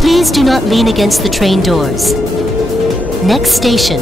Please do not lean against the train doors. Next station,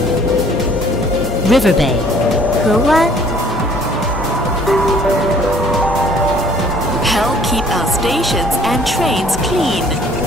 River Bay. what Help keep our stations and trains clean.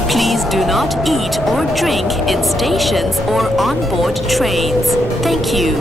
Please do not eat or drink in stations or on board trains. Thank you.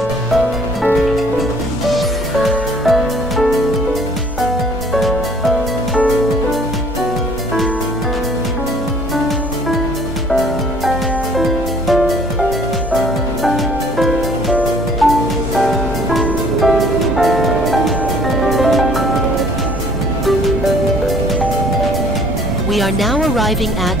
We are now arriving at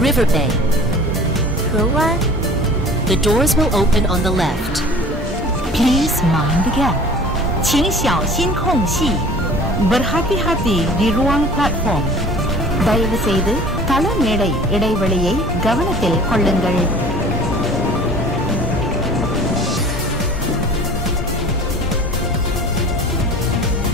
River Bay. 河湾， The doors will open on the left. Please mind the gap. 请小心空隙 Berhati-hati di ruang platform. தயவு செய்து தளமேடை இடைவெளியை கவனத்தில் கொள்ளுங்கள்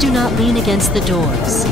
do not lean against the doors.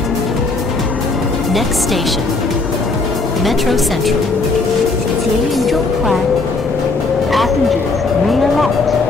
Next station, Metro Central. 捷运中环， Passengers realigned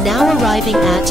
are now arriving at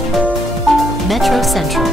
Metro Central.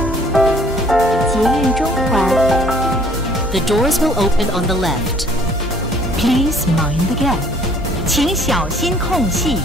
捷运中环， The doors will open on the left. Please mind the gap. 请小心空隙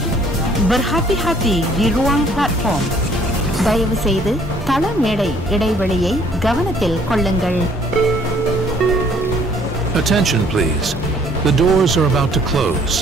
Berhati-hati di ruang platform. தயவு செய்து தளமேடை இடைவெளியை கவனத்தில் கொள்ளுங்கள் Attention, please. The doors are about to close.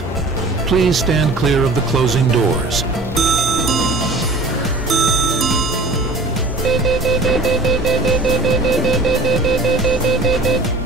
Please stand clear of the closing doors. Thank you.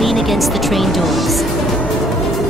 lean against the train doors.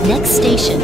Next station,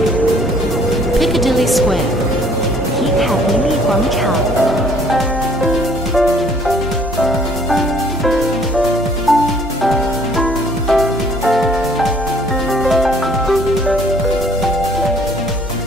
Piccadilly Square. 皮卡迪利广场，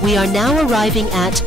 We are now arriving at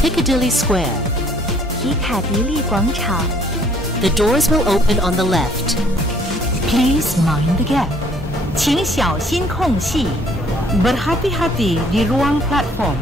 Piccadilly Square. 皮卡迪利广场， The doors will open on the left. Please mind the gap. 请小心空隙 Berhati-hati di ruang platform.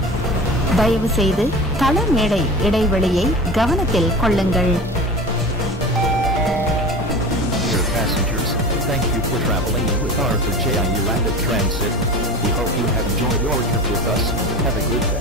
தயவு செய்து தளமேடை இடைவெளியை கவனத்தில் கொள்ளுங்கள் Dear passengers, thank you for traveling with our JIU Rapid Transit. We hope you have enjoyed your trip with us. Have a good day.